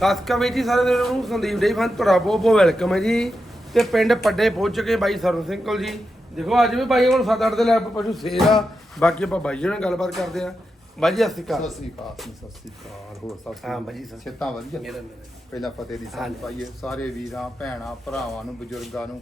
ਸਾਸਕਾ ਵਿੱਚ ਜੀ ਸਾਰੇ ਦਿਨ ਨੂੰ ਸੰਦੀਪ ਡੇ ਫਨ ਤੁਹਾਡਾ ਬਹੁਤ ਬਹੁਤ ਵੈਲਕਮ ਹੈ ਜੀ। ਤੇ ਪਿੰਡ ਪੱਡੇ ਪਹੁੰਚ ਚੁੱਕੇ ਬਾਈ ਸਰਨ ਸਿੰਘ ਕੋਲ ਜੀ। ਦੇਖੋ ਅੱਜ ਵੀ ਬਾਈ ਕੋਲ 7-8 ਦੇ ਲੈ ਪਸ਼ੂ ਸੇਲ ਆ। ਬਾਕੀ ਆਪਾਂ ਬਾਈ ਜੀ ਨਾਲ ਗੱਲਬਾਤ ਕਰਦੇ ਆ ਬਾਈ ਜੀ ਸਤਿ ਸ਼੍ਰੀ ਅਕਾਲ। ਸਤਿ ਸ੍ਰੀ ਅਕਾਲ ਜੀ, ਸਤਿ ਸ੍ਰੀ ਅਕਾਲ। ਹੋਰ ਸਤਿ ਸ੍ਰੀ ਹਾਂ ਸਤਿ ਸ੍ਰੀ ਸਿਹਤਾਂ ਵਧੀਆ? ਮੇਰਾ ਮੇਰਾ। ਪਹਿਲਾਂ ਫਤਿਹ ਦੀ ਸਾਂਝ। ਪਾਈਏ। ਸਾਰੇ ਵੀਰਾਂ ਭੈਣਾਂ ਭਰਾਵਾਂ ਨੂੰ ਬਜ਼ੁਰਗਾਂ ਨੂੰ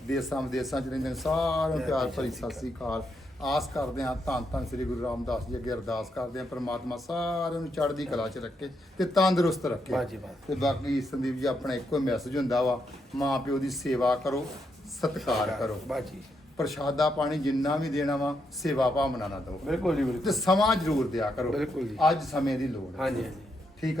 ਦੇਸਾਂ ਵਿਦੇਸਾਂ ਚ ਰਹਿੰਦੇ ਨੇ ਸਾਰਿਆਂ ਨੂੰ ਪਿਆਰ ਭਰੀ ਸਤਿ ਸ੍ਰੀ ਅਕਾਲ। ਆਸ ਕਰਦੇ ਹਾਂ ਧੰਨ ਧੰਨ ਸ੍ਰੀ ਗੁਰੂ ਰਾਮਦਾਸ ਜੀ ਅੱਗੇ ਅਰਦਾਸ ਕਰਦੇ ਹਾਂ ਪ੍ਰਮਾਤਮਾ ਸਾਰਿਆਂ ਨੂੰ ਚੜ੍ਹਦੀ ਕਲਾ ਚ ਰੱਖੇ ਤੇ ਤੰਦਰੁਸਤ ਰੱਖੇ। ਬਾਜੀ। ਤੇ ਬਾਕੀ ਸੰਦੀਪ ਜੀ ਆਪਣਾ ਇੱਕੋ ਮੈਸੇਜ ਹੁੰਦਾ ਵਾ ਮਾਂ ਪਿਓ ਦੀ ਸੇਵਾ ਕਰੋ ਸਤਿਕਾਰ ਕਰੋ। ਬਾਜੀ ਪ੍ਰਸ਼ਾਦਾ ਪਾਣੀ ਜਿੰਨਾ ਵੀ ਦੇਣਾ ਵਾ ਸੇਵਾ ਭਾਵਨਾ ਨਾਲ ਦਿਓ। ਬਿਲਕੁਲ ਜੀ ਤੇ ਸਮਾਂ ਜ਼ਰੂਰ ਦਿਆ ਕਰੋ। ਬਿਲਕੁਲ ਜੀ। ਅੱਜ ਸਮੇਂ ਦੀ ਲੋੜ ਹੈ। ਹਾਂਜੀ ਹਾਂਜੀ। ਠੀਕ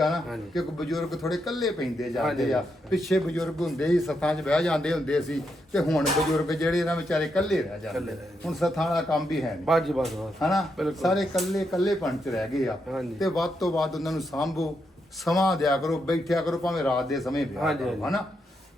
ਆ ਨਾ। ਕਿਉਂਕਿ ਬਜ਼ੁਰਗ ਥੋੜੇ ਇਕੱਲੇ ਪੈਂਦੇ ਜਾਂਦੇ। ਆ ਪਿੱਛੇ ਬਜ਼ੁਰਗ ਹੁੰਦੇ ਸੀ ਸੱਥਾਂ 'ਚ ਬਹਿ ਜਾਂਦੇ ਹੁੰਦੇ ਸੀ ਤੇ ਹੁਣ ਬਜ਼ੁਰਗ ਜਿਹੜੇ ਇਹਨਾਂ ਵਿਚਾਰੇ ਇਕੱਲੇ ਰਹਿ ਜਾਂਦੇ। ਹੁਣ ਸੱਥਾਂ ਦਾ ਕੰਮ ਵੀ ਹੈ ਨਹੀਂ ਬਾਜੀ ਬਾਜੀ ਬਾਜੀ। ਹਨਾ। ਸਾਰੇ ਇਕੱਲੇ ਇਕੱਲੇਪਣ 'ਚ ਰਹਿ ਗਏ ਆ। ਤੇ ਵੱਧ ਤੋਂ ਵੱਧ ਉਹਨਾਂ ਨੂੰ ਸਾਂਭੋ ਸਮਾਂ ਦਿਆ ਕਰੋ ਬੈਠਿਆ ਕਰੋ ਭਾਵੇਂ ਰਾਤ ਦੇ ਸਮੇਂ ਹਾਂਜੀ। ਹਨਾ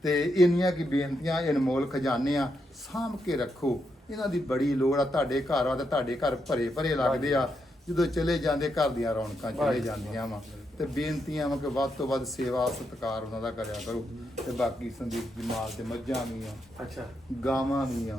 ਤੇ ਇੰਨੀਆਂ ਕੀ ਬੇਨਤੀਆਂ ਅਨਮੋਲ ਖਜ਼ਾਨੇ ਆ ਸਾਂਭ ਕੇ ਰੱਖੋ ਇਹਨਾਂ ਦੀ ਬੜੀ ਲੋੜ ਆ ਤੁਹਾਡੇ ਘਰ ਆ ਤੇ ਤੁਹਾਡੇ ਘਰ ਭਰੇ ਭਰੇ ਲੱਗਦੇ ਆ ਜਦੋਂ ਚਲੇ ਜਾਂਦੇ ਘਰ ਦੀਆਂ ਰੌਣਕਾਂ ਚਲੇ। ਜਾਂਦੀਆਂ ਵਾ। ਤੇ ਬੇਨਤੀਆਂ ਵਾ ਕਿ ਵੱਧ ਤੋਂ ਵੱਧ ਸੇਵਾ ਸਤਿਕਾਰ ਉਹਨਾਂ ਦਾ ਕਰਿਆ ਕਰੋ। ਤੇ ਬਾਕੀ ਸੰਦੀਪ ਦੀ ਮਾਲ ਤੇ ਮੱਝਾਂ ਵੀ ਆ ਅੱਛਾ। ਗਾਵਾਂ ਵੀ ਆ।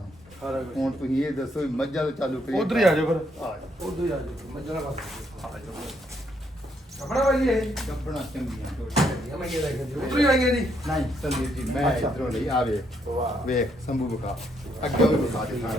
ਹੁਣ ਤੁਸੀਂ ਇਹ ਦੱਸੋ ਮੱਝਾਂ ਤੋਂ ਚਾਲੂ ਕਰੀਏ ਉਧਰ ਹੀ ਆ ਜਾਓ ਫਿਰ। ਆ ਜਾਓ। ਉਧਰ ਹੀ ਆ ਜਾਓ। ਮੱਝਾਂ ਦਾ ਆ ਜਾਓ। ਕਪੜਾ ਬਾਜੀ ਇਹ? ਗੱਭਣਾ ਚੰਗੀਆਂ ਟੋਟੀਆਂ ਇਹ ਮੈਂ ਇਹ ਦੇਖਦੀ ਉਧਰ ਹੀ ਆਈਆਂ ਜੀ ਨਹੀਂ ਸੰਦੀਪ ਜੀ ਮੈਂ ਅੱਛਾ। ਇਧਰੋਂ ਲਈ ਆਵੇ ਵਾਹ। ਵੇਖ ਸੰਭੂ ਬਕਾ ਅੱਗੇ ਵੀ ਬਕਾ ਦੇ ਥਾਂ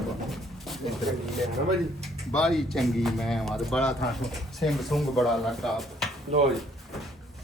ਲੈ ਨਾ ਬਾਜੀ ਬਾਈ ਚੰਗੀ ਮੈਂ ਆ ਤੇ ਬੜਾ ਥਾਂ ਤੋਂ ਸਿੰਘ ਸੁੰਗ ਬੜਾ ਲੱਗਾ। ਲੋ ਜੀ।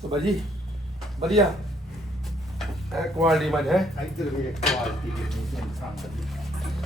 ਤੋ ਬਾਜੀ ਵਧੀਆ। ਇਹ ਕੁਆਲਿਟੀ ਮੱਝ ਹੈ। ਇੱਧਰ ਵੀ ਇੱਕ ਕੁਆਲਿਟੀ ਦੀ ਇਨਸਾਨ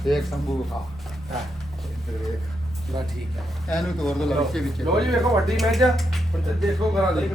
ਦੀ। ਇੱਕ ਸੰਭੂ ਬਕਾ ਹਾਂ। ਇੱਧਰ ਵੇਖ। ਨਾ ਠੀਕ ਹੈ। ਇਹਨੂੰ ਤੋੜ ਦੋ ਲੱਗੇ ਵਿੱਚ। ਲੋ ਜੀ ਵੇਖੋ ਵੱਡੀ ਮੱਝ ਆ। ਹੁਣ ਤੇ ਦੇਖੋ ਕਰਾ ਦੇ।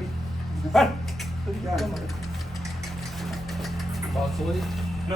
ਬਾਤ ਸੋ ਜੀ। ਨਾ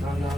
ਨਾ ਨਾ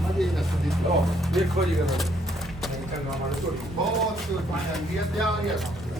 ਮਜੇ ਨਾਲ ਸੰਦੀਪ ਲੋ ਦੇਖੋ ਜੀ ਕਰਾ ਨਹੀਂ ਕੰਗਾ ਮਾਰ ਛੋੜੀ ਬਹੁਤ ਛੋਟੀ ਚੰਗੀ ਆ ਤਿਆਰ ਹੀ ਆ।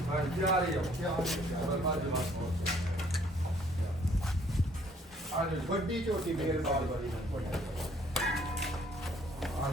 ਹਾਂ ਜਾ ਰਹੀ ਆ। ਤਿਆਰ ਹੀ ਆ, ਤਿਆਰ ਹੀ ਆ। ਆ ਜਾ। ਵੱਡੀ ਛੋਟੀ ਮੇਲ ਬਾਲ ਵਾਲੀ ਆ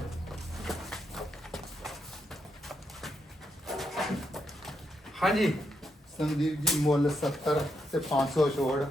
ਹਾਂਜੀ। ਸੰਦੀਪ ਜੀ ਮੁੱਲ 70 ਤੇ 500 ਛੋੜ।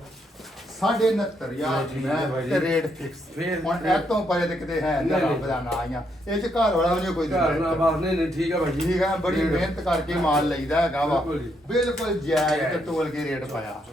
69 ਯਾਰ ਜੀ, ਮੈਂ। ਤੇ ਰੇਟ ਫਿਕਸ ਫੇਰ- ਹੁਣ ਇਹ ਤੋਂ ਪਰੇ ਤੇ ਕਿਤੇ ਹੈ ਨਹੀਂ, ਨਾ ਰੱਬ। ਦਾ ਨਾਂ ਆਈਆਂ ਇਹ ਚ ਘਰ ਵਾਲਾ ਵੀ ਨਹੀਂ ਕੋਈ ਘਰ ਦਿੰਦਾ। ਨਾ ਬਾਤ ਨਹੀਂ ਨਹੀਂ ਠੀਕ ਆ ਭਾਈ ਠੀਕ ਹੈ ਬੜੀ ਮਿਹਨਤ ਕਰਕੇ ਮਾਲ ਲਈਦਾ ਹੈਗਾ ਵਾ। ਬਿਲਕੁਲ ਜੀ। ਬਿਲਕੁਲ ਜਾਇਜ਼ ਤੇ। ਤੋਲ ਕੇ ਰੇਟ ਪਾਇਆ।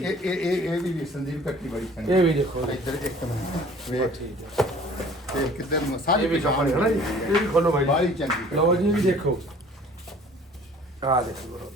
ਇਹ ਇਹ ਇਹ ਇਹ ਵੀ ਸੰਦੀਪ ਕੱਟੀ ਬੜੀ ਚੰਗੀ। ਇਹ ਵੀ ਦੇਖੋ ਜੀ। ਇੱਧਰ ਇੱਕ ਮਿੰਟ। ਵੇਖ ਠੀਕ ਹੈ। ਤੇ ਕਿੱਧਰ ਨੂੰ ਇਹ ਵੀ ਕੰਪਨੀ ਹੈ ਨਾ ਜੀ। ਇਹ ਵੀ ਖੋਲੋ ਭਾਈ ਬਾਹਲੀ ਚੰਗੀ। ਲਓ ਜੀ ਇਹ ਵੀ ਦੇਖੋ। ਆ ਦੇਖੋ।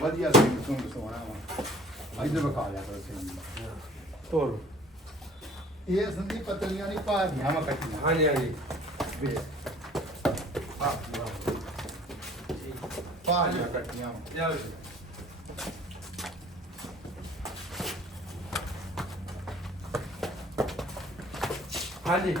ਵਧੀਆ ਸਿੰਘ ਸੁੰਗ ਸੋਹਣਾ ਵਾ ਇੱਧਰ ਵਿਖਾ ਲਿਆ ਕਰੋ ਸਿੰਘ ਤੋਰ। ਇਹ ਸੰਦੀਪ ਪਤਲੀਆਂ ਨਹੀਂ ਭਾਰੀਆਂ ਵਾ ਕੱਟੀਆਂ। ਹਾਂਜੀ ਹਾਂਜੀ। ਹਾਂ ਭਾਰੀਆਂ ਕੱਟੀਆਂ ਵਾਂ। ਜਾ ਹਾਂਜੀ।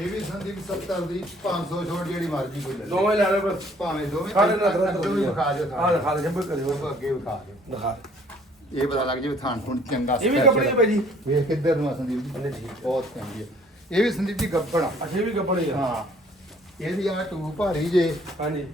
ਇਹ ਵੀ ਸੰਦੀਪ 70 ਦੀ 500 ਛੋੜ ਜਿਹੜੀ ਮਰਜ਼ੀ ਕੋਈ ਲੈ ਲਓ। ਦੋਵੇਂ ਲੈ ਲਓ ਬਸ। ਭਾਵੇਂ ਦੋਵੇਂ ਸਾਡੇ ਨਾਲ ਤਰ੍ਹਾਂ ਅੱਗੇ ਵੀ ਵਿਖਾ ਦਿਓ ਆ ਦਿਖਾ ਦੇ ਜੰਬੇ ਕਰਿਓ ਉਹ ਅੱਗੇ ਵਿਖਾ ਦਿਓ। ਦਿਖਾ ਇਹ ਪਤਾ ਲੱਗ ਜਾਵੇ ਥਾਣ ਥੁਣ ਚੰਗਾ ਇਹ ਵੀ special ਕੱਪੜੇ ਭਾਈ ਜੀ। ਵੇਖ ਕਿੱਧਰ ਨੂੰ ਆ ਸੰਦੀਪ ਜੀ। ਨਹੀਂ, ਠੀਕ ਹੈ। ਬਹੁਤ ਚੰਗੀ ਹੈ। ਇਹ ਵੀ ਸੰਦੀਪ ਜੀ ਗੱਬਣ। ਆ ਅੱਛੇ ਵੀ ਕੱਪੜੇ ਆ। ਹਾਂ। ਇਹਦੀ ਆ ਟੂ ਭਾਰੀ ਜੇ। ਹਾਂਜੀ।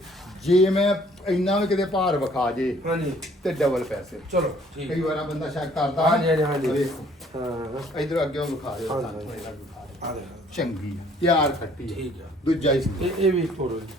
ਜੇ ਮੈਂ ਇੰਨਾ ਵੀ ਕਿਤੇ ਭਾਰ ਵਿਖਾ ਜੇ ਹਾਂਜੀ। ਤੇ ਡਬਲ ਪੈਸੇ। ਚਲੋ ਠੀਕ ਕਈ ਵਾਰ ਬੰਦਾ ਸ਼ੱਕ ਕਰਦਾ। ਹਾਂਜੀ, ਹਾਂਜੀ, ਹਾਂਜੀ। ਵੇਖੋ। ਹਾਂ। ਇਧਰ ਅੱਗੇ ਵਿਖਾ ਦਿਓ। ਹਾਂਜੀ, ਥਾਣ ਹਾਂਜੀ। ਆ ਦੇਖੋ ਚੰਗੀ ਆ ਤਿਆਰ ਖੱਟੀ ਆ। ਠੀਕ ਆ। ਦੂਜਾ ਹੀ ਸੀ ਇਹ ਇਹ ਵੀ ਜੀ।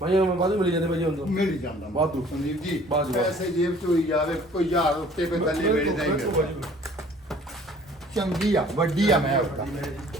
ਭਾਈ ਮੈਂ ਬਾਅਦ ਮਿਲ ਜਾਂਦੇ ਭਾਈ ਹੁਣ ਮਿਲ ਜਾਂਦਾ ਵਾਧੂ। ਸੰਦੀਪ ਜੀ ਵਾਧੂ। ਪੈਸੇ ਜੇਬ ਚ ਹੋਈ ਜਾਵੇ ਕੋਈ ਹਜ਼ਾਰ ਉੱਤੇ ਕੋਈ ਥੱਲੇ ਮਿਲਦਾ ਹੀ ਮਿਲਦਾ ਚੰਗੀ ਆ ਵੱਡੀ ਆ ਮੈਂ ਉਹਦਾ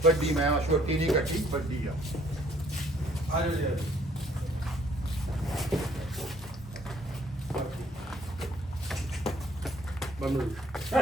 ਵੱਡੀ ਮੈਂ ਆ ਛੋਟੀ ਨਹੀਂ ਕੱਟੀ ਵੱਡੀ ਆ। ਆ ਜੀ ਜੀ।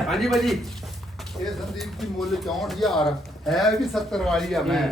ਹਾਂਜੀ ਭਾਜੀ। ਇਹ ਸੰਦੀਪ ਜੀ ਮੁੱਲ 64000 ਹੈ ਵੀ 70 ਵਾਲੀ ਆ ਮੈਂ।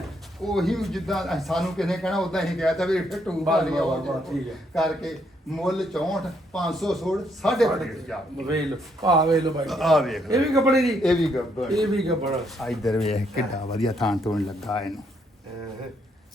ਉਹੀ ਜਿੱਦਾਂ ਸਾਨੂੰ ਕਿਸੇ ਨੇ ਕਹਿਣਾ ਉਦਾਂ ਹੀ ਕਹਿਤਾ ਵੀ ਇਹ ਟੂ ਬਸ, ਵਾਲੀ ਆ ਬਸ, ਬਸ, ਠੀਕ ਹੈ। ਕਰਕੇ ਮੁੱਲ 64 500 ਛੋੜ 5.5 ਵੇਲ ਆ ਵੇਲ ਭਾਈ ਆ ਵੇਖ ਇਹ ਵੀ ਕੱਪੜੇ ਦੀ ਇਹ ਵੀ ਗੱਬੜ। ਇਹ ਵੀ ਕੱਪੜਾ ਇੱਧਰ ਵੇਖ ਕਿੱਡਾ ਵਧੀਆ ਥਾਂ ਤੋਣ ਲੱਗਾ ਇਹਨੂੰ।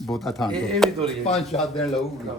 ਬਹੁਤਾ ਥਾਂ ਇਹ- ਤੋਂ ਇਹ ਵੀ ਤੋਰੀ ਹੈ। ਪੰਜ ਸੱਤ ਦਿਨ ਲਊਗੀ।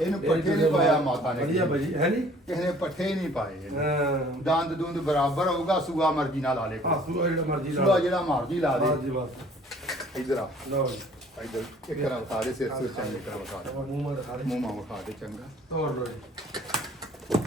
ਇਹਨੂੰ ਪੱਠੇ ਨਹੀਂ ਪਾਇਆ ਮਾਤਾ ਨੇ ਵਧੀਆ ਭਾਜੀ ਹੈ ਨਹੀਂ? ਕਿਸੇ ਨੇ ਪੱਠੇ ਨਹੀਂ ਪਾਏ ਇਹਨੂੰ। ਹਾਂ। ਦੰਦ ਦੁੰਦ ਬਰਾਬਰ ਹੋਊਗਾ ਸੂਆ ਮਰਜ਼ੀ ਨਾਲ ਲਾ ਲੇ ਆ ਸੂਆ ਜਿਹੜਾ ਮਰਜ਼ੀ ਲਾ ਸੂਆ ਜਿਹੜਾ ਮਰਜ਼ੀ ਲਾ ਬਸ ਜੀ ਦੇ ਬਸ। ਇੱਧਰ ਆ। ਲਓ ਜੀ। ਇੱਧਰ ਇੱਕ ਤਰ੍ਹਾਂ ਵਿਖਾ ਦੇ ਸਿਰ ਸਿਰ ਚੰਗੀ ਤਰ੍ਹਾਂ ਵਿਖਾ ਦੇ। ਮੂੰਹ ਮਾ ਦਿਖਾ ਦੇ। ਮੂੰਹ ਮਾਂ ਵਿਖਾ ਦੇ ਚੰਗਾ। ਤੋੜ ਲਓ ਜੀ।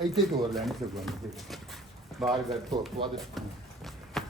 ਇੱਥੇ ਤੋਰ ਲੈਣੀ ਸਗੋਂ ਇੱਥੇ ਬਾਹਰ ਗਏ ਤੋਂ ਵੱਧ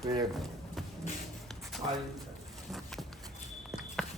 ਵੇਖ ਆ ਜੀ।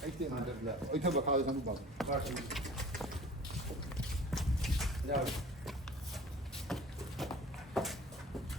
ਇੱਥੇ ਅੰਦਰ ਲੈ ਇੱਥੇ ਬਖਾ ਦੇ ਸਾਨੂੰ ਬਸ ਜੀ।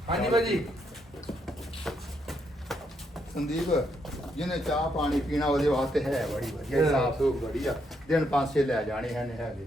ਹਾਂਜੀ ਭਾਜੀ। ਸੰਦੀਪ ਜਿਹਨੇ ਚਾਹ ਪਾਣੀ ਪੀਣਾ ਉਹਦੇ ਵਾਸਤੇ ਹੈ ਬੜੀ ਵਧੀਆ। ਸਾਫ਼ ਸੁਥ ਬੜੀ ਆ। ਦਿਨ ਪੰਜ ਛੇ ਲੈ ਜਾਣੇ ਹਨ ਹੈਗੇ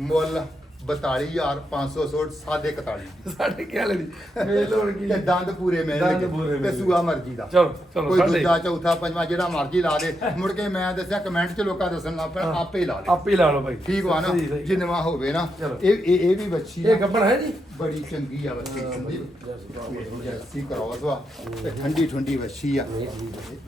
ਮੁੱਲ 42500 ਸੋਟ ਸਾਢੇ 41 ਸਾਡੇ ਕੀ ਹਾਲ ਨਹੀਂ ਮੇਲ ਹੋਣ ਕੀ ਤੇ ਦੰਦ ਪੂਰੇ ਦੰਦ ਪੂਰੇ ਤੇ ਮਿਲ ਸੂਆ ਮਰਜ਼ੀ ਦਾ। ਚਲੋ ਚਲੋ ਕੋਈ ਦੂਜਾ ਚੌਥਾ ਪੰਜਵਾਂ ਜਿਹੜਾ ਮਰਜ਼ੀ ਲਾ ਦੇ। ਮੁੜ ਕੇ ਮੈਂ ਦੱਸਿਆ ਕਮੈਂਟ 'ਚ ਲੋਕਾਂ ਦੱਸਣ ਲੱਗ ਪੈਣ ਆਪੇ ਹੀ ਲਾ ਦੇ। ਆਪੇ ਹੀ ਲਾ ਲਓ ਭਾਈ ਠੀਕ ਵਾ ਨਾ? ਸਹੀ, ਸਹੀ। ਜਿੰਨਵਾ ਹੋਵੇ ਨਾ। ਚਲੋ। ਇਹ ਇਹ ਇਹ ਵੀ ਬੱਚੀ ਇਹ ਗੱਬਣ ਹੈ ਜੀ? ਬੜੀ ਚੰਗੀ ਆ ਬੱਚੀ ਸੰਦੀਪ ਜਰਸੀ ਕਰੋਸ ਵਾ। ਤੇ ਠੰਡੀ ਠੰਡੀ ਵੱਛੀ ਆ।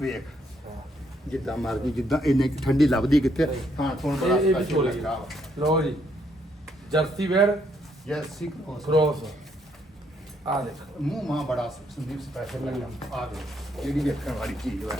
ਵੇਖ। ਜਿੱਦਾਂ ਮਰਜ਼ੀ ਜਿੱਦਾਂ ਇੰਨੇ ਠੰਡੀ ਲੱਭਦੀ ਕਿੱਥੇ? ਥਾਣ ਥੋਣ ਬੜਾ ਇਹ- ਇਹ ਵੀ special ਚੋਲੇ ਲੱਗਾ ਵਾ। ਲਓ ਜੀ। ਜਰਸੀ ਵੇੜ? ਜਰਸੀ ਕਰੋਸ ਕ੍ਰੋਸ ਆ ਦੇਖੋ। ਮੂੰਹ ਮਾਂ ਬੜਾ ਸੰਦੀਪ ਸਪੈਸ਼ਲ ਆ ਦੇ ਜਿਹੜੀ ਵੇਖਣ ਵਾਲੀ ਚੀਜ਼ ਵਾ।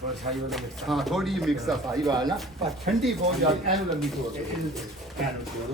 ਥੋੜਾ ਛਾਈ ਵਾਲਾ ਮਿਕਸ ਹਾਂ ਥੋੜੀ ਜਿਹੀ ਮਿਕਸ ਆ ਸਾਈ ਵਾਲ ਨਾ। ਪਰ ਠੰਡੀ ਬਹੁਤ ਜ਼ਿਆਦਾ ਐਨੂੰ ਲੰਬੀ ਤੋਰ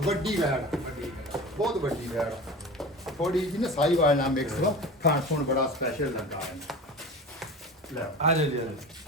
ਵੱਡੀ ਵੈੜ ਬਹੁਤ ਵੱਡੀ ਵੈੜ ਥੋੜੀ ਜਿਹੀ ਨਾ ਸਾਈ ਵਾਲ ਨਾਲ ਮਿਕਸ ਵਾ ਥਾਣ ਥੋਣ ਬੜਾ ਸਪੈਸ਼ਲ ਲੱਗਾ ਇਹਨੂੰ। ਲੈ। ਆ ਆ ਜਾ।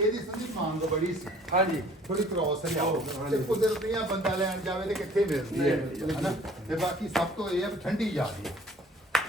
ਇਹਦੀ ਸੰਦੀਪ ਮੰਗ ਬੜੀ ਸੀ। ਹਾਂਜੀ। ਥੋੜੀ ਕ੍ਰੋਸ ਹੈ ਹਾਂ ਤੇ। ਕੁਦਰਤੀਆਂ ਬੰਦਾ ਲੈਣ ਜਾਵੇ ਤੇ ਕਿੱਥੇ ਮਿਲਦੀ ਹੈ? ਹਨਾ? ਤੇ ਬਾਕੀ ਸਭ ਤੋਂ ਇਹ ਹੈ ਵੀ ਠੰਡੀ ਜਾਂਦੀ ਹੈ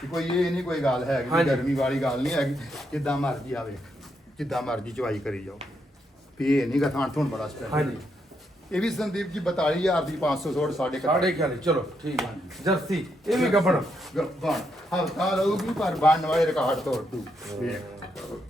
ਕਿ ਕੋਈ ਇਹ ਨਹੀਂ ਕੋਈ ਗੱਲ ਹੈਗੀ। ਗਰਮੀ ਵਾਲੀ ਗੱਲ ਨਹੀਂ ਹੈਗੀ। ਜਿੱਦਾਂ ਮਰਜ਼ੀ ਆਵੇ ਜਿੱਦਾਂ ਮਰਜ਼ੀ ਚਵਾਈ ਕਰੀ ਜਾਓ। ਵੀ ਇਹ ਨਹੀਂ ਗਾ ਥਾਣ ਬੜਾ ਸਪੈਸ਼ਲ ਹਾਂਜੀ। ਇਹ ਵੀ ਸੰਦੀਪ ਜੀ 42000 ਦੀ 500 ਸੋੜ ਸਾਡੇ ਸਾਢੇ ਕਿਆਲੀ ਚਲੋ ਠੀਕ ਹੈ। ਜਰਸੀ ਇਹ ਵੀ ਗੱਬਣ। ਬਣ ਹਫਤਾ ਲਊਗੀ ਪਰ ਬਣਨ ਵਾਲੇ ਰਿਕਾਰਡ ਤੋੜ ਦੂ।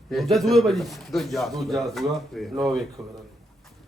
ਦੂਜਾ ਸੂਏ ਭਾਜੀ? ਦੂਜਾ ਦੂਜਾ ਸੂਆ। ਲਓ ਵੇਖੋ ਜਰਾ।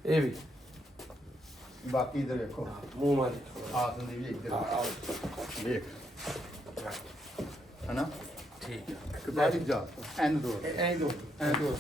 ਇਹ ਵੀ। ਬਾਕੀ ਇਧਰ ਵੇਖੋ। ਮੂੰਹ ਮਾਰ। ਆ ਸੰਦੀਪ ਜੀ ਇੱਧਰ। ਵੇਖ। ਹਨਾ? ਠੀਕ ਹੈ। ਕਿਤਾਬੀ ਜਾ। ਐਨ ਦੋ। ਐਂ ਦੋ। ਐਨ ਦੋ।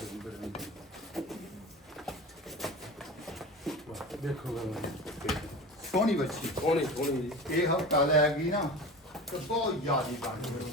ਦੇਖੋ। ਸੋਹਣੀ ਬੱਚੀ। ਸੋਹਣੀ ਸੋਹਣੀ ਜੀ। ਇਹ ਹਫਤਾ ਲੈ ਗਈ ਨਾ ਤੇ ਬਹੁਤ ਜ਼ਿਆਦੀ ਬਣ ਗਈ।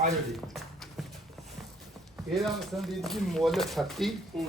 ਆ ਜਾਓ ਜੀ। ਇਹਦਾ ਸੰਦੀਪ ਜੀ ਮੁੱਲ 36 ਹੂੰ।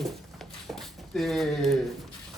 ਤੇ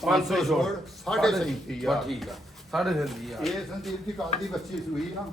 500 ਛੋੜ ਸਾਢੇ 37000 ਠੀਕ ਆ। ਸਾਢੇ ਸੈਂਤੀ ਆ ਇਹ ਸੰਦੀਪ ਜੀ ਕੱਲ ਦੀ ਬੱਚੀ ਸੂਈ ਨਾ।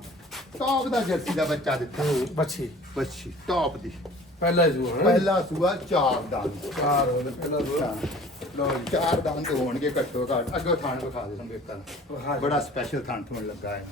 ਟੌਪ ਦਾ ਜਰਸੀ ਦਾ ਬੱਚਾ ਦਿੱਤਾ। ਬੱਚੀ। ਬੱਚੀ ਟੌਪ ਦੀ। ਪਹਿਲਾ ਹੈ ਪਹਿਲਾ ਸੂਆ ਚਾਰ ਦੰਦ। ਚਾਰ ਹੋ ਗਏ ਪਹਿਲਾ ਜੀ ਚਾਰ ਦੰਦ ਹੋਣਗੇ ਘੱਟੋ ਘੱਟ। ਅੱਗੇ ਥਾਣ ਵਿਖਾ ਦੇ ਸੰਬੇਤਾਂ ਹਾਂ। ਬੜਾ ਸਪੈਸ਼ਲ ਥਾਣ ਥੋਣ ਲੱਗਾ ਹੈ।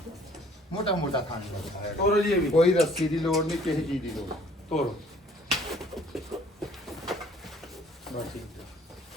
ਮੋਟਾ ਮੋਟਾ ਥਾਣ ਲੱਗਾ ਹੈ। ਤੋਰੋ ਜੀ ਇਹ ਵੀ। ਕੋਈ ਰੱਸੀ ਦੀ ਲੋੜ ਨਹੀਂ ਕਿਸੇ ਚੀਜ਼ ਦੀ ਲੋੜ ਤੋਰੋ।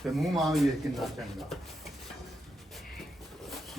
ਤੇ ਮੂੰਹ ਮਾਂ ਵੀ ਵੇਖ ਕਿੰਨਾ ਚੰਗਾ।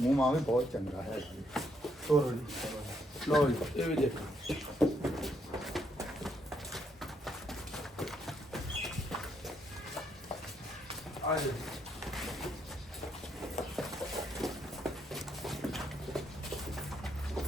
ਮੂੰਹ ਮਾਂ ਵੀ ਬਹੁਤ ਚੰਗਾ ਹੈ। ਤੋਰੋ ਜੀ। ਲਓ ਜੀ ਇਹ ਵੀ ਦੇਖੋ ਆ ਜਾਓ ਜੀ।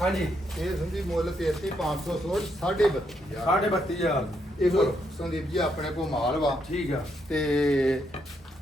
ਹਾਂਜੀ। ਇਹ ਸੰਦੀਪ ਮੁੱਲ 33500 ਸੋੜ 32.5 ਸਾਢੇ ਬੱਤੀ ਹਜ਼ਾਰ। ਇਹੋ ਸੰਦੀਪ ਜੀ ਆਪਣੇ ਕੋਲ ਮਾਲ ਵਾ। ਠੀਕ ਆ। ਤੇ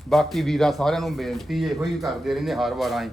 ਬਾਕੀ ਵੀਰਾਂ ਸਾਰਿਆਂ ਨੂੰ ਬੇਨਤੀ ਇਹੋ ਹੀ ਕਰਦੇ ਰਹਿੰਦੇ ਹਰ ਵਾਰ ਆਈ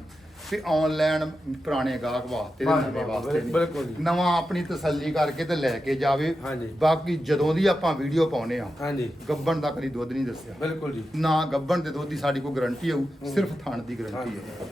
ਵੀ ਆਨਲਾਈਨ ਪੁਰਾਣੇ ਗਾਹਕ ਵਾਸਤੇ ਤੇ ਨਵੇਂ ਵਾਸਤੇ ਨਹੀਂ। ਬਿਲਕੁਲ ਜੀ। ਨਵਾਂ ਆਪਣੀ ਤਸੱਲੀ ਕਰਕੇ ਤੇ ਲੈ ਕੇ ਜਾਵੇ। ਹਾਂਜੀ। ਬਾਕੀ ਜਦੋਂ ਦੀ ਆਪਾਂ ਵੀਡੀਓ ਪਾਉਨੇ ਆ ਹਾਂਜੀ। ਗੱਬਣ ਦਾ ਕਦੀ ਦੁੱਧ ਨਹੀਂ ਦੱਸਿਆ। ਬਿਲਕੁਲ ਜੀ। ਨਾ ਗੱਬਣ ਦੇ ਦੁੱਧ ਦੀ ਸਾਡੀ ਕੋਈ ਗਾਰੰਟੀ ਹੋਊ ਸਿਰਫ ਥਣ ਦੀ ਗਾਰੰਟੀ ਹੈ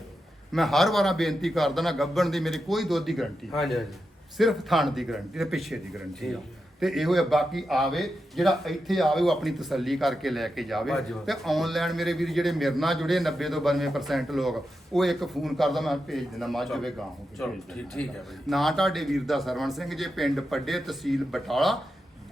ਮੈਂ ਹਰ ਵਾਰਾਂ ਬੇਨਤੀ ਕਰਦਾ ਨਾ ਗੱਬਣ ਦੀ ਮੇਰੀ ਕੋਈ ਦੁੱਧ ਦੀ ਗਾਰੰਟੀ ਹਾਂਜੀ ਹਾਂਜੀ। ਸਿਰਫ ਥਣ ਦੀ ਗਾਰੰਟੀ ਤੇ ਪਿੱਛੇ ਦੀ ਗਾਰੰਟੀ ਆ ਠੀਕ। ਤੇ ਇਹੋ ਹੈ ਬਾਕੀ ਆਵੇ ਜਿਹੜਾ ਇੱਥੇ ਆਵੇ ਉਹ ਆਪਣੀ ਤਸੱਲੀ ਕਰਕੇ ਲੈ ਕੇ ਜਾਵੇ। ਤੇ ਆਨਲਾਈਨ ਮੇਰੇ ਵੀਰ ਜਿਹੜੇ ਮੇਰੇ ਨਾਲ ਜੁੜੇ 90 ਤੋਂ 92% ਲੋਕ ਉਹ ਇੱਕ ਫੋਨ ਕਰਦਾ ਮੈਂ ਭੇਜ ਦਿੰਦਾ ਮੱਝ ਹੋਵੇ ਗਾਂ ਹੋਵੇ ਚਲੋ ਠੀਕ। ਠੀਕ ਹੈ ਭਾਈ ਨਾਂ ਤੁਹਾਡੇ ਵੀਰ ਦਾ ਸਰਵਣ ਸਿੰਘ ਜੇ ਪਿੰਡ ਪੱਡੇ ਤਹਿਸੀਲ ਬਟਾਲਾ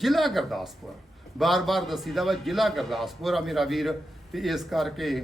ਜ਼ਿਲ੍ਹਾ ਗੁਰਦਾਸਪੁਰ ਬਾਰ-ਬਾਰ ਦੱਸੀਦਾ ਵਾ ਜ਼ਿਲ੍ਹਾ ਗੁਰਦਾਸਪੁਰ ਆ ਮੇਰਾ ਵੀਰ ਤੇ ਇਸ ਕਰਕੇ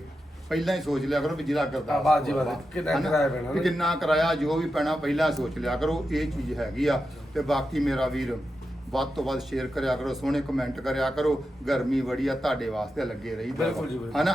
ਪਹਿਲਾਂ ਹੀ ਸੋਚ ਲਿਆ ਕਰੋ ਵੀ ਜ਼ਿਲ੍ਹਾ ਗੁਰਦਾਸਪੁਰ। ਕਿੰਨਾ? ਕਿਰਾਇਆ ਪੈਣਾ? ਕਿੰਨਾ ਕਿਰਾਇਆ ਜੋ ਵੀ ਪੈਣਾ ਪਹਿਲਾਂ ਸੋਚ ਲਿਆ ਕਰੋ ਇਹ ਚੀਜ਼ ਹੈਗੀ ਆ ਤੇ ਬਾਕੀ ਮੇਰਾ ਵੀਰ ਵੱਧ ਤੋਂ ਵੱਧ ਸ਼ੇਅਰ ਕਰਿਆ ਕਰੋ ਸੋਹਣੇ ਕਮੈਂਟ ਕਰਿਆ ਕਰੋ। ਗਰਮੀ ਬੜੀ ਆ ਤੁਹਾਡੇ ਵਾਸਤੇ ਲੱਗੇ ਰਹੀ ਬਿਲਕੁਲ ਜੀ, ਬਿਲਕੁਲ। ਹਨਾ?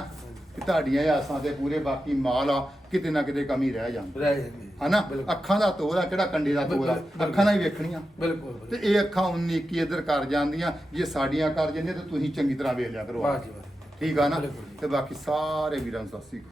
ਕਿ ਤੁਹਾਡੀਆਂ ਇਹ ਆਸਾਂ ਤੇ ਪੂਰੇ ਬਾਕੀ ਮਾਲ ਆ ਕਿਤੇ ਨਾ ਕਿਤੇ ਕਮੀ ਰਹਿ ਜਾਂਦੀ। ਰਹਿ ਜਾਂਦੀ ਹੈ। ਹਨਾ? ਬਿਲਕੁਲ। ਅੱਖਾਂ ਦਾ ਤੋਲ ਆ ਕਿਹੜਾ ਕੰਡੇ ਦਾ ਤੋਲ ਆ? ਬਿਲਕੁਲ। ਅੱਖਾਂ ਨਾਲ ਹੀ ਵੇਖਣੀਆਂ। ਬਿਲਕੁਲ ਤੇ ਇਹ ਅੱਖਾਂ 19 21 ਇੱਧਰ ਕਰ ਜਾਂਦੀਆਂ ਜੇ ਸਾਡੀਆਂ ਕਰ ਜਾਂਦੀਆਂ ਤੇ ਤੁਸੀਂ ਚੰਗੀ ਤਰ੍ਹਾਂ ਵੇਖ ਲਿਆ ਕਰੋ ਵਾਹ ਜੀ ਵਾਹ। ਠੀਕ ਆ ਨਾ? ਬਿਲਕੁਲ। ਤੇ ਬਾਕੀ ਸਾਰੇ ਵੀਰਾਂ ਨੂੰ ਸਤਿ ਸ੍ਰੀ ਅਕਾਲ।